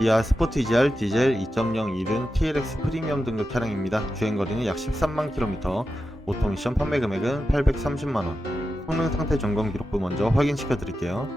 기아 스포티 GR 디젤 2.0 이륜 TLX 프리미엄 등급 차량입니다. 주행거리는 약 13만 킬로미터, 오토미션 판매 금액은 830만 원. 성능 상태 점검 기록부 먼저 확인시켜 드릴게요.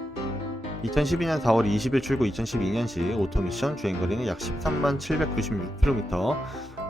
2012년 4월 20일 출고 2012년식 오토미션 주행거리는 약 13만 796km,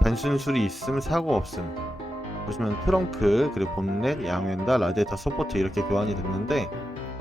단순 수리 있음 사고 없음. 보시면 트렁크 그리고 본넷 양왼다 라디에이터 서포트 이렇게 교환이 됐는데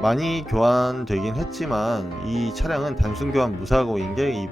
많이 교환되긴 했지만 이 차량은 단순 교환 무사고인 게 이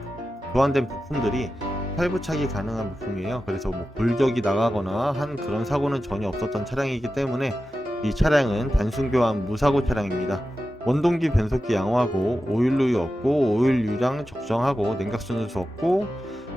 교환된 부품들이 탈부착이 가능한 부품이에요. 그래서 뭐 골격이 나가거나 한 그런 사고는 전혀 없었던 차량이기 때문에 이 차량은 단순 교환 무사고 차량입니다. 원동기 변속기 양호하고 오일루유 없고 오일 유량 적정하고 냉각수는 수 없고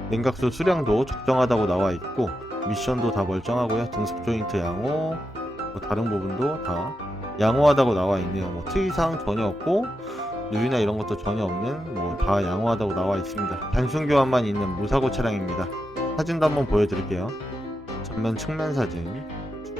냉각수 수량도 적정하다고 나와 있고 미션도 다 멀쩡하고요. 등속 조인트 양호, 뭐 다른 부분도 다 양호하다고 나와 있네요. 뭐 특이사항 전혀 없고 누유나 이런 것도 전혀 없는 뭐 다 양호하다고 나와 있습니다. 단순 교환만 있는 무사고 차량입니다. 사진도 한번 보여드릴게요. 전면 측면 사진,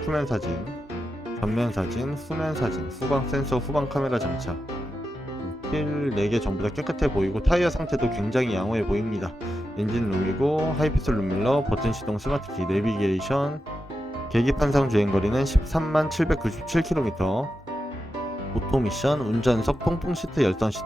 후면 사진, 전면 사진, 후면 사진, 후방 센서, 후방 카메라 장착. 휠 4개 전부 다 깨끗해 보이고 타이어 상태도 굉장히 양호해 보입니다. 엔진 룸이고 하이패스 룸밀러, 버튼 시동 스마트키, 내비게이션, 계기판상 주행거리는 13만 797km 오토 미션, 운전석, 통풍 시트, 열선 시트.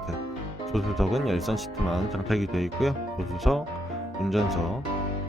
조수석은 열선 시트만 장착이 되어 있고요. 조수석, 운전석,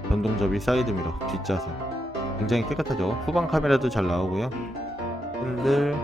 전동접이 사이드미러, 뒷좌석. 굉장히 깨끗하죠? 후방 카메라도 잘 나오고요. 핸들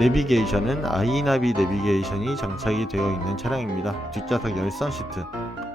내비게이션은 아이나비 내비게이션이 장착이 되어 있는 차량입니다. 뒷좌석 열선 시트.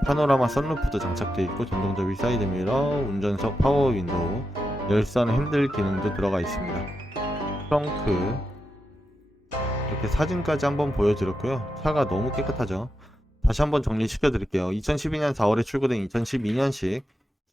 파노라마 선루프도 장착되어 있고 전동접이 사이드미러, 운전석 파워 윈도우 열선 핸들 기능도 들어가 있습니다. 트렁크 이렇게 사진까지 한번 보여드렸고요. 차가 너무 깨끗하죠. 다시 한번 정리시켜 드릴게요. 2012년 4월에 출고된 2012년식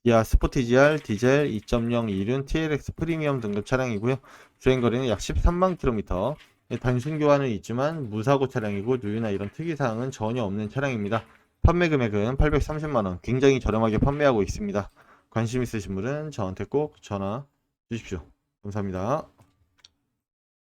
기아 스포티 GR 디젤 2.0 이륜 TLX 프리미엄 등급 차량이고요. 주행 거리는 약 13만 킬로미터. 예, 단순 교환은 있지만 무사고 차량이고 누유나 이런 특이 사항은 전혀 없는 차량입니다. 판매 금액은 830만 원. 굉장히 저렴하게 판매하고 있습니다. 관심 있으신 분은 저한테 꼭 전화 주십시오. 감사합니다.